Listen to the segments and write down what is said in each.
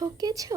ঠকেছ?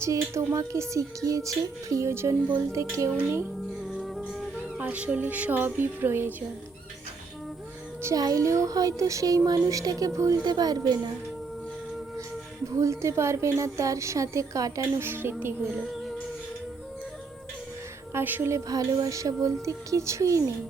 যে তোমাকে শিখিয়েছে প্রিয়জন বলতে কেউ নেই। আসলে সবই প্রয়োজন। চাইলেও হয়তো সেই মানুষটাকে ভুলতে পারবে না। ভুলতে পারবে না তার সাথে কাটানো স্মৃতিগুলো। আসলে ভালোবাসা বলতে কিছুই নেই।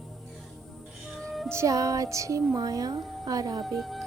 যা আছে মায়া আর আবেগ।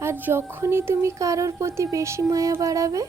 আর যখনই তুমি কারোর প্রতি বেশি মায়া বাড়াবে,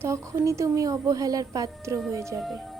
তখনই তুমি অবহেলার পাত্র হয়ে যাবে।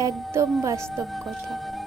একদম বাস্তব কথা।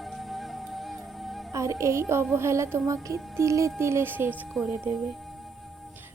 আর এই অবহেলা তোমাকে তিলে তিলে শেষ করে দেবে।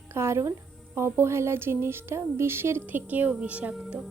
কারণ অবহেলা জিনিসটা বিষের থেকেও বিষাক্ত।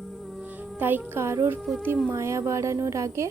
তাই কারোর প্রতি মায়া বাড়ানোর আগে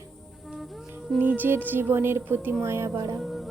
নিজের জীবনের প্রতি মায়া বাড়াও।